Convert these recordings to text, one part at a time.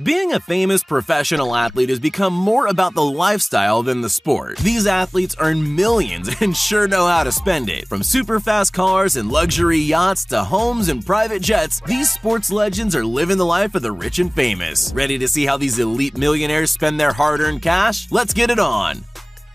Being a famous professional athlete has become more about the lifestyle than the sport. These athletes earn millions and sure know how to spend it. From super fast cars and luxury yachts to homes and private jets, these sports legends are living the life of the rich and famous. Ready to see how these elite millionaires spend their hard earned cash? Let's get it on!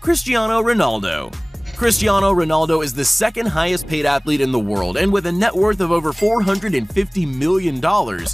Cristiano Ronaldo Cristiano Ronaldo is the second highest paid athlete in the world, and with a net worth of over $450 million,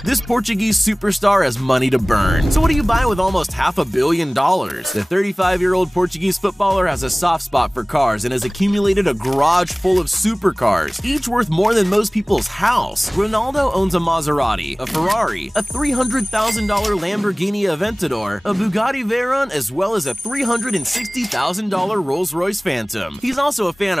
this Portuguese superstar has money to burn. So what do you buy with almost half a billion dollars? The 35-year-old Portuguese footballer has a soft spot for cars and has accumulated a garage full of supercars, each worth more than most people's house. Ronaldo owns a Maserati, a Ferrari, a $300,000 Lamborghini Aventador, a Bugatti Veyron, as well as a $360,000 Rolls-Royce Phantom. He's also a fan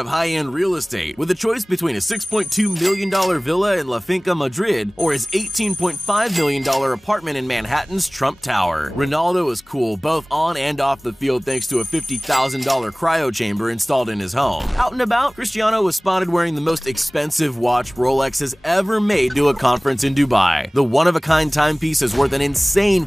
of high-end real estate, with a choice between a $6.2 million villa in La Finca Madrid or his $18.5 million apartment in Manhattan's Trump Tower. Ronaldo is cool both on and off the field thanks to a $50,000 cryo chamber installed in his home. Out and about, Cristiano was spotted wearing the most expensive watch Rolex has ever made to a conference in Dubai. The one-of-a-kind timepiece is worth an insane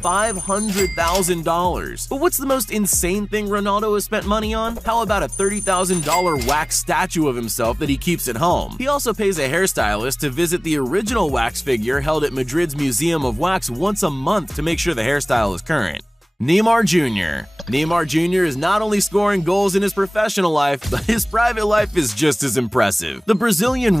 $500,000. But what's the most insane thing Ronaldo has spent money on? How about a $30,000 wax statue of himself that he keeps at home. He also pays a hairstylist to visit the original wax figure held at Madrid's Museum of Wax once a month to make sure the hairstyle is current. Neymar Jr. Neymar Jr. is not only scoring goals in his professional life, but his private life is just as impressive. The Brazilian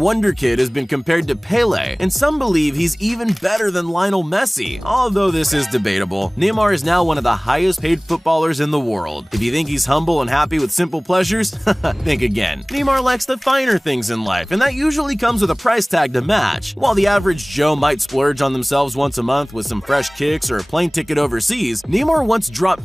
wonder kid has been compared to Pele, and some believe he's even better than Lionel Messi. Although this is debatable, Neymar is now one of the highest paid footballers in the world. If you think he's humble and happy with simple pleasures, think again. Neymar likes the finer things in life, and that usually comes with a price tag to match. While the average Joe might splurge on themselves once a month with some fresh kicks or a plane ticket overseas, Neymar once dropped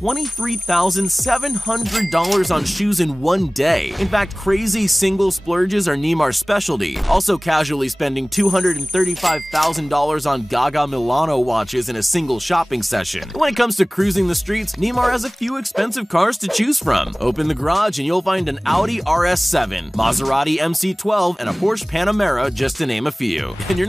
$23,700 on shoes in one day. In fact, crazy single splurges are Neymar's specialty, also casually spending $235,000 on Gaga Milano watches in a single shopping session. When it comes to cruising the streets, Neymar has a few expensive cars to choose from. Open the garage and you'll find an Audi RS7, Maserati MC12, and a Porsche Panamera, just to name a few. And you're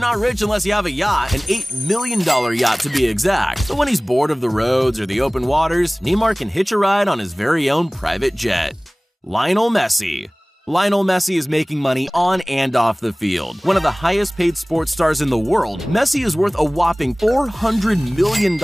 not rich unless you have a yacht, an $8 million yacht to be exact. But when he's bored of the roads or the open waters, Neymar can hitch a ride on his very own private jet. Lionel Messi Lionel Messi is making money on and off the field. One of the highest paid sports stars in the world, Messi is worth a whopping $400 million.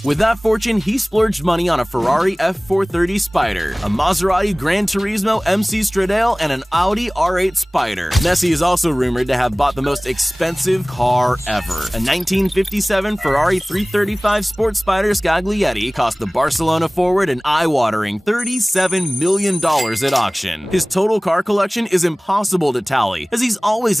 With that fortune, he splurged money on a Ferrari F430 Spider, a Maserati Gran Turismo MC Stradale, and an Audi R8 Spider. Messi is also rumored to have bought the most expensive car ever. A 1957 Ferrari 335 Sport Spider Scaglietti cost the Barcelona forward an eye-watering $37 million at auction. His total car car collection is impossible to tally, as he's always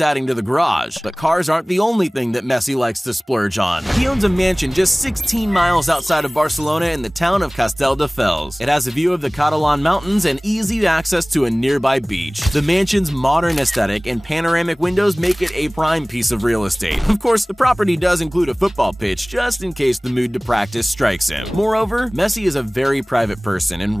adding to the garage. But cars aren't the only thing that Messi likes to splurge on. He owns a mansion just 16 miles outside of Barcelona in the town of Castelldefels. It has a view of the Catalan mountains and easy access to a nearby beach. The mansion's modern aesthetic and panoramic windows make it a prime piece of real estate. Of course, the property does include a football pitch, just in case the mood to practice strikes him. Moreover, Messi is a very private person and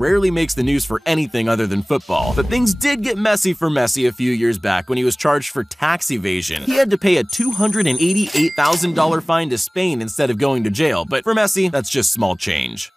rarely makes the news for anything other than football. But things did get messy for Messi a few years back when he was charged for tax evasion. He had to pay a $288,000 fine to Spain instead of going to jail, but for Messi, that's just small change.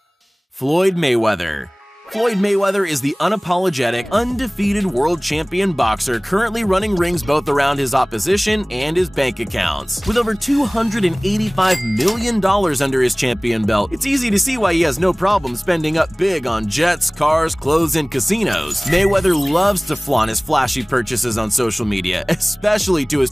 Floyd Mayweather Floyd Mayweather is the unapologetic, undefeated world champion boxer currently running rings both around his opposition and his bank accounts. With over $285 million under his champion belt, it's easy to see why he has no problem spending up big on jets, cars, clothes, and casinos. Mayweather loves to flaunt his flashy purchases on social media, especially to his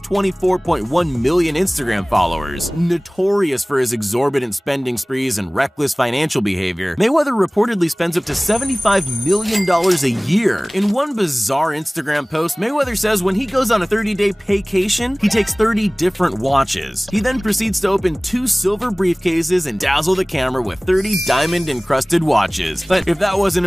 24.1 million Instagram followers. Notorious for his exorbitant spending sprees and reckless financial behavior, Mayweather reportedly spends up to 7 $75 million a year. In one bizarre Instagram post, Mayweather says when he goes on a 30-day vacation, he takes 30 different watches. He then proceeds to open two silver briefcases and dazzle the camera with 30 diamond-encrusted watches. But if that wasn't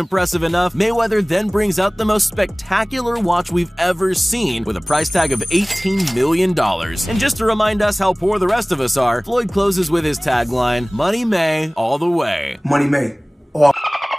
impressive enough, Mayweather then brings out the most spectacular watch we've ever seen with a price tag of $18 million. And just to remind us how poor the rest of us are, Floyd closes with his tagline, Money May all the way. Money May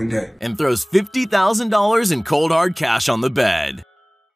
day. And throws $50,000 in cold hard cash on the bed.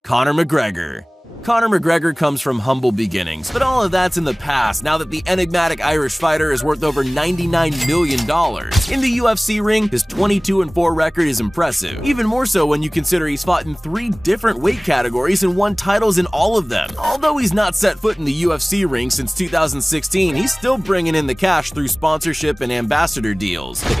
Conor McGregor Conor McGregor comes from humble beginnings, but all of that's in the past now that the enigmatic Irish fighter is worth over $99 million. In the UFC ring, his 22-4 record is impressive, even more so when you consider he's fought in three different weight categories and won titles in all of them. Although he's not set foot in the UFC ring since 2016, he's still bringing in the cash through sponsorship and ambassador deals. The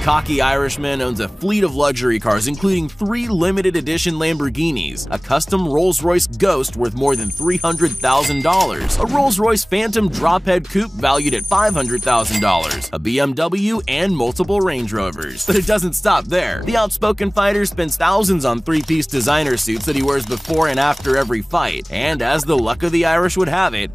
cocky Irishman owns a fleet of luxury cars including three limited edition Lamborghinis, a custom Rolls-Royce Ghost worth more than $300,000, a Rolls-Royce Phantom drophead coupe valued at $500,000, a BMW, and multiple Range Rovers. But it doesn't stop there. The outspoken fighter spends thousands on three-piece designer suits that he wears before and after every fight. And as the luck of the Irish would have it,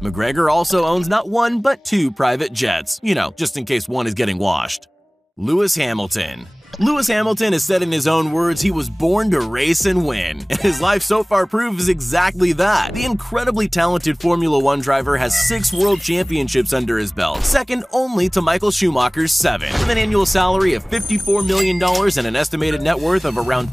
McGregor also owns not one but two private jets, you know, just in case one is getting washed. Lewis Hamilton Lewis Hamilton has said in his own words he was born to race and win, and his life so far proves exactly that. The incredibly talented Formula One driver has six world championships under his belt, second only to Michael Schumacher's seven. With an annual salary of $54 million and an estimated net worth of around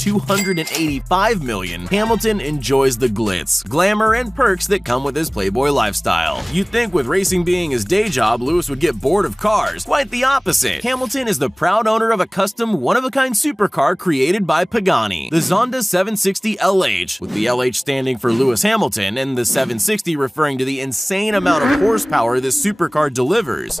285 million, Hamilton enjoys the glitz, glamour, and perks that come with his playboy lifestyle. You'd think with racing being his day job, Lewis would get bored of cars. Quite the opposite. Hamilton is the proud owner of a custom one-of-a-kind supercar created by Pagani, the Zonda 760 LH, with the LH standing for Lewis Hamilton and the 760 referring to the insane amount of horsepower this supercar delivers.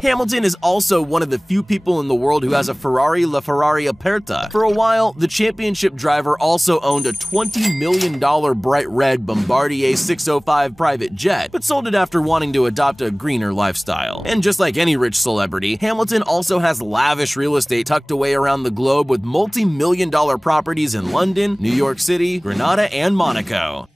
Hamilton is also one of the few people in the world who has a Ferrari LaFerrari Aperta. For a while, the championship driver also owned a $20 million bright red Bombardier 605 private jet, but sold it after wanting to adopt a greener lifestyle. And just like any rich celebrity, Hamilton also has lavish real estate tucked away around the globe globe with multi-million dollar properties in London, New York City, Grenada, and Monaco.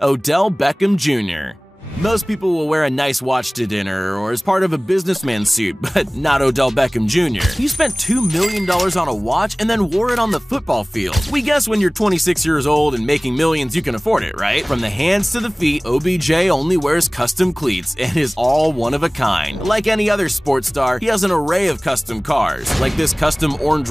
Odell Beckham Jr. Most people will wear a nice watch to dinner or as part of a businessman suit, but not Odell Beckham Jr. He spent $2 million on a watch and then wore it on the football field. We guess when you're 26 years old and making millions, you can afford it, right? From the hands to the feet, OBJ only wears custom cleats and is all one of a kind. Like any other sports star, he has an array of custom cars, like this custom orange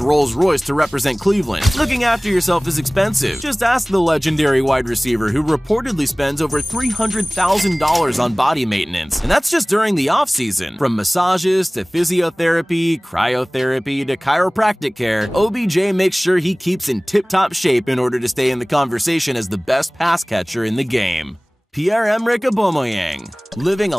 Rolls Royce to represent Cleveland. Looking after yourself is expensive. Just ask the legendary wide receiver who reportedly spends over $300,000 on body maintenance, and that's just during the off-season. From massages to physiotherapy, cryotherapy to chiropractic care, OBJ makes sure he keeps in tip-top shape in order to stay in the conversation as the best pass catcher in the game. Pierre-Emerick Aubameyang. Living a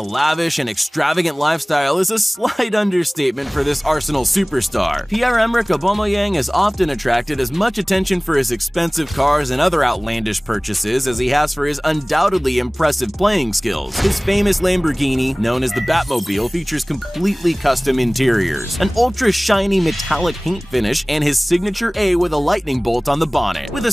lavish and extravagant lifestyle is a slight understatement for this Arsenal superstar. Pierre-Emerick Aubameyang has often attracted as much attention for his expensive cars and other outlandish purchases as he has for his undoubtedly impressive playing skills. His famous Lamborghini, known as the Batmobile, features completely custom interiors, an ultra-shiny metallic paint finish, and his signature A with a lightning bolt on the bonnet. With a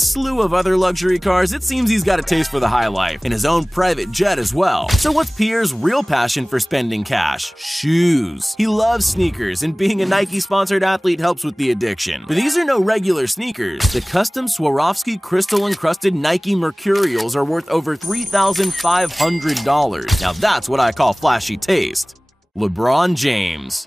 slew of other luxury cars, it seems he's got a taste for the high life, In his own private jet as well. So what's Pierre's real passion for spending cash? Shoes. He loves sneakers, and being a Nike-sponsored athlete helps with the addiction. But these are no regular sneakers. The custom Swarovski crystal-encrusted Nike Mercurials are worth over $3,500. Now that's what I call flashy taste. LeBron James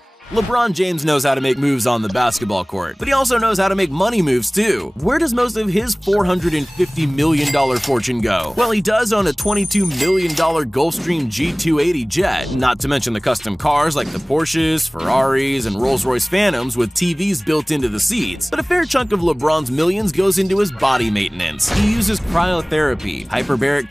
LeBron James knows how to make moves on the basketball court, but he also knows how to make money moves too. Where does most of his $450 million fortune go? Well, he does own a $22 million Gulfstream G280 jet, not to mention the custom cars like the Porsches, Ferraris, and Rolls-Royce Phantoms with TVs built into the seats. But a fair chunk of LeBron's millions goes into his body maintenance. He uses cryotherapy, hyperbaric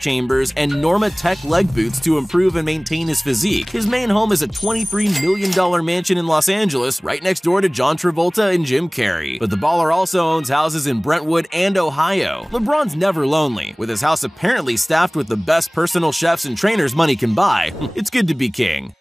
chambers, and Normatec leg boots to improve and maintain his physique. His main home is a $23 million mansion in in Los Angeles, right next door to John Travolta and Jim Carrey. But the baller also owns houses in Brentwood and Ohio. LeBron's never lonely, with his house apparently staffed with the best personal chefs and trainers money can buy. it's good to be king.